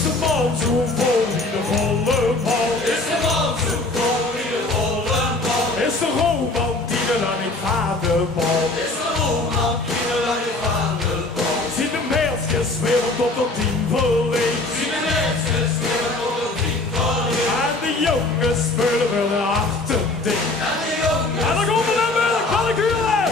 is de man zo vol die de volle bal. Is de man zo vol die de volle bal. Is de Roman die de aan het vaderbal. Is de Roman die de aan het vaderbal. Ziet de meisjes weer tot de tien verleed. Ziet de meisjes weer tot de tien verleed. En de jongens spelen wel de achterding. En de jongens En dan komt er dan wel kalkulen.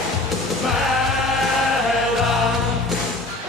Mela,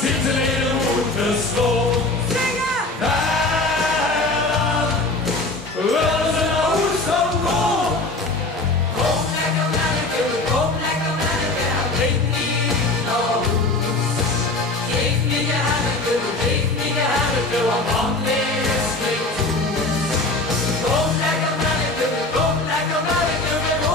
ziet de hele moed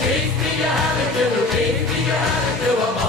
Teach me your to do, me how to do a